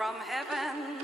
from heaven,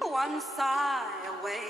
one sigh away,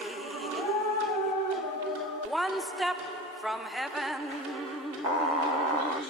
one step from heaven,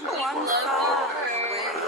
one sigh away.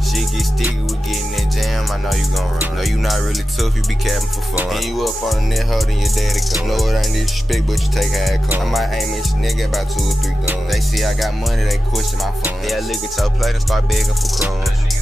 Shit get sticky with getting that jam, I know you gon' run. Know you not really tough, you be capping for fun. And you up on the net holding your daddy come. Know it ain't disrespect, but you take how it come. I might aim at your nigga about two or three guns. They see I got money, they question my funds. Yeah, look at your plate and start begging for crumbs.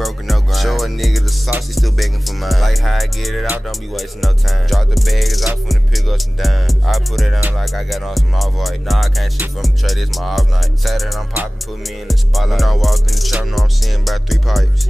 Broken, no grind. Show a nigga the sauce, he still begging for mine. Like how I get it out, don't be wasting no time. Drop the bags off when the pick up some dimes. I put it on like I got on some off white. Nah, I can't shoot from the tray, this my off night. Saturday I'm popping, put me in the spotlight. When I walk in the trap, know I'm seeing about three pipes.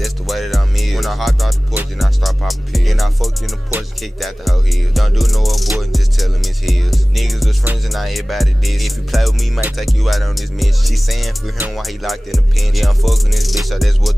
That's the way that I'm is. When I hopped off the porch, then I start popping pills. Then I fucked in the porch and kicked out the whole hill. Don't do no abortion, just tell him it's his. Niggas was friends and I everybody this. If you play with me, might take you out on this mission. She saying for him why he locked in the pen. Yeah, I'm fucking this bitch, so that's what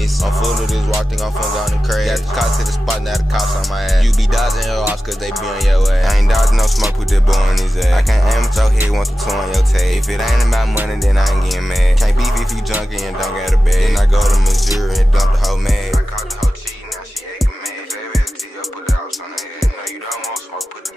I'm full of this raw thing, I'm on the crash. Got the cops to the spot, now the cops on my ass. You be dodging your offs cause they be on your ass. I ain't dodging no smoke, put that boy on his ass. I can't aim at your head, want the two on your tag. If it ain't about money, then I ain't getting mad. Can't beef if you junkie and don't got a bag. Then I go to Missouri and dump the whole mag. I caught the whole cheat, now she aching mad. Baby, STO, put the house on her head. No, you don't want smoke, put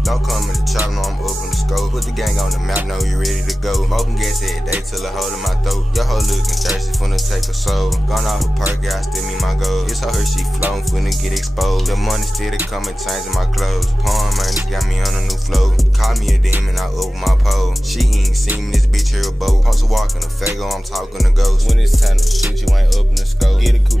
Don't come in the trap, know I'm up in the scope. Put the gang on the map, know you ready to go. Smoking gas every day till a hole in my throat. Your hoe looking thirsty, finna take a soul. Gone off a perk, I still me my goals. It's her, she flown, finna get exposed. The money still to come and changing my clothes. Porn money got me on a new flow. Call me a demon, I open my pole. She ain't seen me, this bitch here a boat. Post a walk in a fago, I'm talking to ghosts. When it's time to shoot, you ain't up in the scope. Get a cool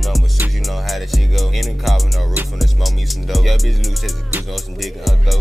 number, shoot, you know how that shit go. In the car with no roof, finna smoke me some dope. Your bitch loose as a goose, know some dick in her throat.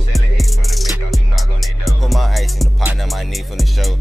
From the show.